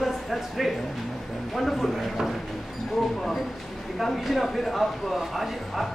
that's that's great. Wonderful. तो एक काम कीजिए ना फिर आप uh, आज आप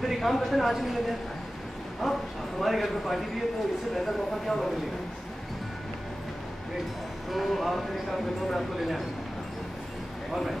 तो एक काम करते ना आज ही मिल हैं हाँ हमारे घर पे पार्टी भी है तो इससे बेहतर मौका क्या होगा मिलेगा. तो आप फिर एक काम करता हूँ मैं आपको लेने आऊँ और मैं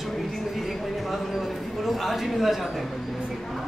जो मीटिंग मेरी एक महीने बाद होने वाली थी वो लोग आज ही मिलना चाहते हैं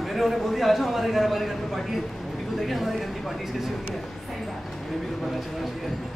मैंने उन्हें बोल दिया आ जाओ हमारे घर हमारे घर में पार्टी है तो देखिए हमारे घर की पार्टीज़ कैसी होती है। मैं भी तो पता चलना चाहिए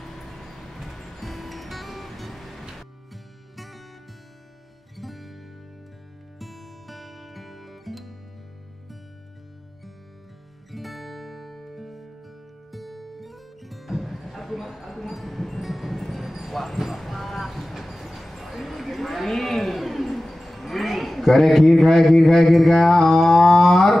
करे खीर खाए खीर खाए खीर खाए और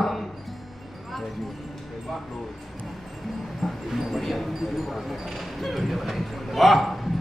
वाह।